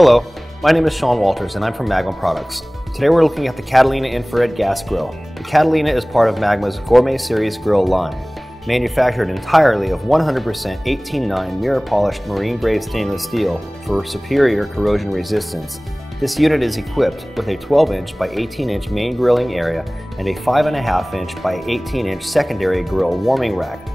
Hello, my name is Sean Walters and I'm from Magma Products. Today we're looking at the Catalina Infrared Gas Grill. The Catalina is part of Magma's Gourmet Series grill line. Manufactured entirely of 100% 18-9 mirror polished marine grade stainless steel for superior corrosion resistance, this unit is equipped with a 12 inch by 18 inch main grilling area and a 5.5 inch by 18 inch secondary grill warming rack,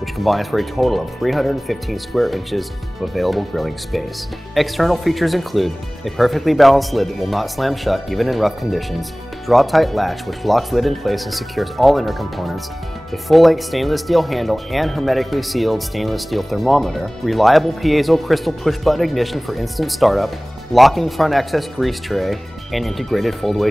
which combines for a total of 315 square inches of available grilling space. External features include a perfectly balanced lid that will not slam shut even in rough conditions, draw-tight latch which locks lid in place and secures all inner components, a full-length stainless steel handle and hermetically sealed stainless steel thermometer, reliable piezo crystal push-button ignition for instant startup, locking front access grease tray, and integrated fold-away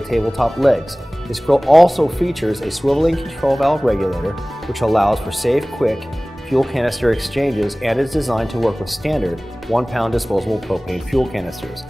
tabletop legs. This grill also features a swiveling control valve regulator, which allows for safe, quick fuel canister exchanges and is designed to work with standard one pound disposable propane fuel canisters.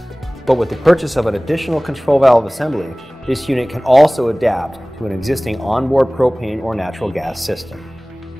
But with the purchase of an additional control valve assembly, this unit can also adapt to an existing onboard propane or natural gas system.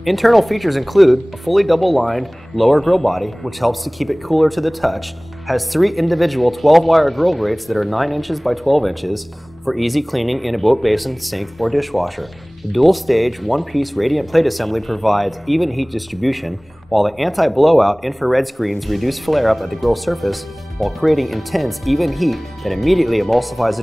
Internal features include a fully double-lined lower grill body, which helps to keep it cooler to the touch, has three individual 12-wire grill grates that are 9 inches by 12 inches for easy cleaning in a boat basin, sink, or dishwasher. The dual-stage, one-piece radiant plate assembly provides even heat distribution, while the anti-blowout infrared screens reduce flare-up at the grill surface while creating intense, even heat that immediately emulsifies the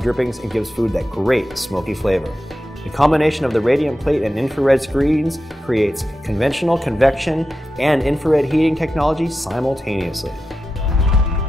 drippings and gives food that great smoky flavor. The combination of the radiant plate and infrared screens creates conventional convection and infrared heating technology simultaneously.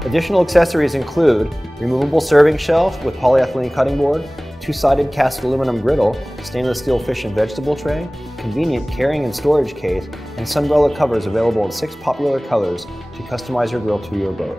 Additional accessories include removable serving shelf with polyethylene cutting board, two-sided cast aluminum griddle, stainless steel fish and vegetable tray, convenient carrying and storage case, and sunbrella covers available in six popular colors to customize your grill to your boat.